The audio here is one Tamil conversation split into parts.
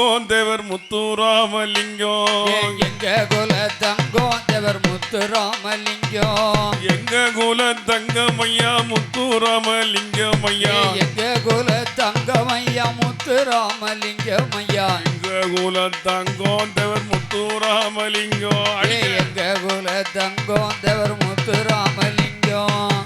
தேவர் முத்துராமலிங்கம் எங்க குல தங்கம் தேவர் முத்துராமலிங்கம் எங்க குல தங்கமையா முத்துராமலிங்கம் ஐயா எங்க குல தங்கம் ஐயா முத்துராமலிங்கம் ஐயா எங்க குல தங்கம் தேவர் முத்துராமலிங்கம் ஏ, எங்க குல தங்கம் தேவர் முத்துராமலிங்கம்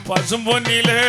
பசும்பொன்னிலே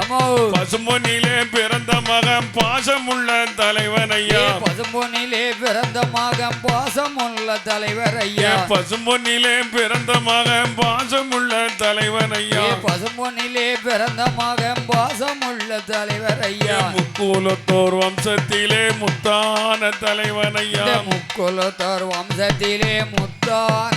அம்மோ. பசும்பொன்னிலே பிறந்த மகன் பாசமுள்ள தலைவன் ஐயா பசும்பொன்னிலே பிறந்த மகன் பாசமுள்ள தலைவர் ஐயா. பசும்பொன்னிலே பிறந்த மகன் பாசமுள்ள தலைவன் ஐயா. பசும்பொன்னிலே பிறந்த மகன் பாசமுள்ள தலைவர் ஐயா. முக்கூலத்தோர் வம்சத்திலே முத்தான தலைவன் ஐயா. முக்குலத்தோர் வம்சத்திலே முத்தான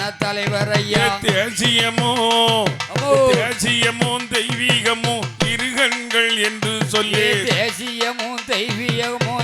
தலைவர் ஐயா. தேசியமும் அம்மோ. தேசியமும் தெய்வீகமும் இருகண்கள் என்று சொல்லி. ஏ, தேசியமும் தெய்வீகமும்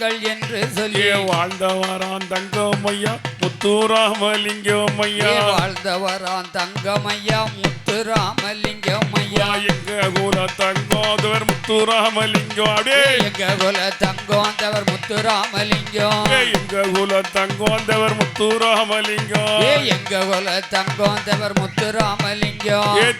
இருகண்கள் என்று சொல்லி ஏ வாழ்ந்தவரான் தங்கம் ஐயா. முத்துராமலிங்கம் ஐயா வாழ்ந்தவரான் தங்கமையா முத்துராமலிங்கம் ஐயா எங்க குல தங்கோதவர் முத்துராமலிங்கம். அடே. எங்க குல தங்கம் தவர் முத்துராமலிங்கம் எங்க குல தங்கோந்தவர் முத்துராமலிங்கம். எங்க குல தங்கம் தவர் முத்துராமலிங்கம். ஏ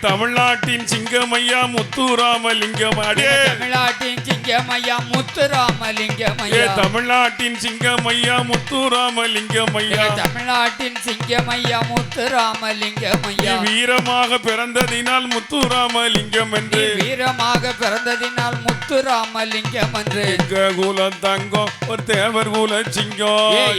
தமிழ்நாட்டின் சிங்கமையா முத்துராமலிங்கம். அடே. தமிழ்நாட்டின் சிங்கமையா முத்துராமலிங்கம் ஏ ஐயா தமிழ்நாட்டின் சிங்கமையா முத்துராமலிங்கம் ஐயா தமிழ்நாட்டின் சிங்கமையா முத்துராமலிங்கம் நீ ஐயா வீரமாக பிறந்ததினால் முத்துராமலிங்கம் என்று வீரமாக பிறந்ததினால் முத்துராமலிங்கம் என்று எங்க குல தங்கம் ஒரு தேவர் குல சிங்கம்.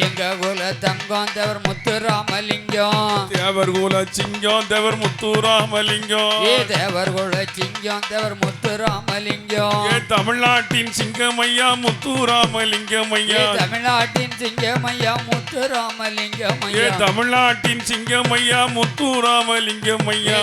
எங்க குல தங்கம் தவர் முத்துராமலிங்கம். தேவர் குல சிங்கம் தேவர் முத்துராமலிங்கம். ஏ தேவர் குல சிங்கம் தேவர் முத்துராமலிங்கம். ஏ தமிழ்நாட்டின் சிங்கமையா முத்துராமலிங்கம் ஐயா தமிழ்நாட்டின் சிங்கமையா முத்துராமலிங்கம் ஏ ஐயா தமிழ்நாட்டின் சிங்கமையா முத்துராமலிங்கம் ஐயா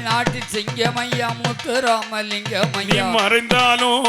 தமிழ்நாட்டின் சிங்கமையா முத்துராமலிங்கம் நீ ஐயா மறைந்தாலும்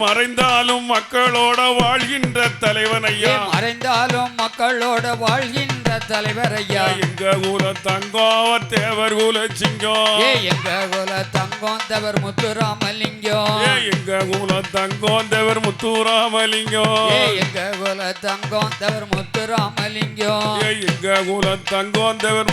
மறைந்தாலும் மக்களோட வாழ்கின்ற தலைவன் ஐயா மறைந்தாலும் மக்களோட வாழ்கின்ற தலைவர் ஐயா எங்க குல தங்கம் தேவர் குல சிங்கம்? எங்க குல தங்கம் தவர் முத்துராமலிங்கம் எங்க குல தங்கம் தேவர் முத்துராமலிங்கம் எங்க குல தங்கம் தவர் முத்துராமலிங்கம் எங்க குல தங்கம் தேவர்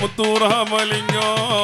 முத்துராமலிங்கம்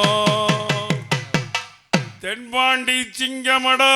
தென்பாண்டி சிங்கமடா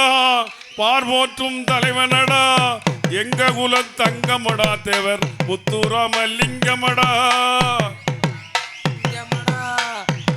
பார்வோற்றும் தலைவனடா. எங்க குல தங்கமடா தேவர் முத்துராமலிங்கமடா.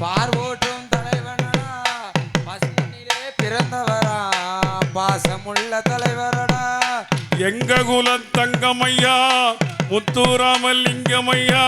பார்வோட்டும் தலைவனடா. பசுமனிலே பிறந்தவரா பாசமுள்ள தலைவரடா. எங்க குல தங்கமையா முத்துராமலிங்கமையா.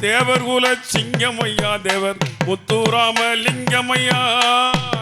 தேவர் குல சிங்கமையா தேவர் முத்துராமலிங்கமையா.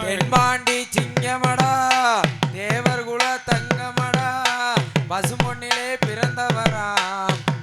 தென்பாண்டி சிங்கமடா தேவர் குல தங்கமடா. பசுமொன்னிலே பிறந்தவரா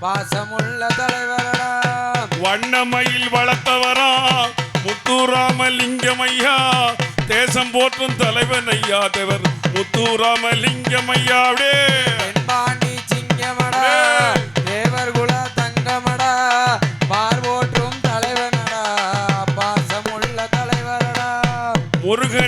பாசமுள்ள தலைவரடா. வண்ணமயில் வளர்த்தவரா முத்துராமலிங்கமையா. தேசம் போற்றும் தலைவன் ஐயா தேவர் முத்துராமலிங்கமையா. அப்படியே.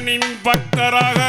முருகனின் பக்தராக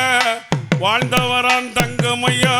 வாழ்ந்தவரான் தங்கமையா?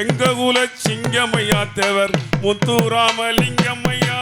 எங்க குல சிங்கமையா தேவர்? முத்துராமலிங்கமையா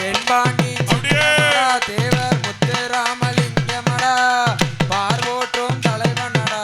தென்பாண்டி அப்படியே. தேவர் முத்துராமலிங்கமடா. பார்வோற்றும் தலைவனடா.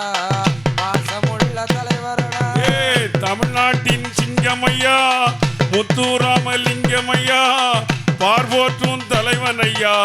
பாசமுள்ள தலைவரடா. ஏ தமிழ்நாட்டின் சிங்கமையா முத்துராமலிங்கமையா பார்வோற்றும் தலைவன் ஐயா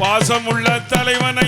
பாசமுள்ள தலைவன்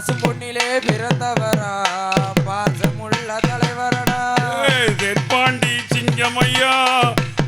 பசும்பொன்னிலே பிறந்தவரா? பாசமுள்ள தலைவரடா. ஏ, தென்பாண்டி சிங்கமையா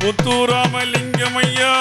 முத்துராமலிங்கமையா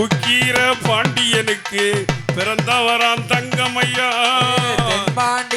உக்கீர பாண்டியனுக்கு பிறந்தவரான் தங்கமையா? தென்பாண்டி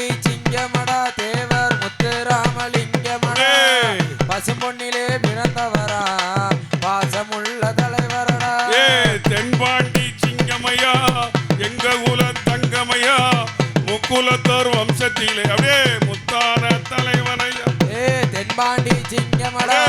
பாண்டி சிங்கமடா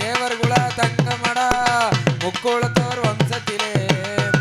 தேவர்குல தங்கமடா முக்குளத்தோர் வம்சத்திலே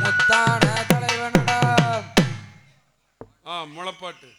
முத்தான தலைவனடா. ஆ முளப்பாட்டு.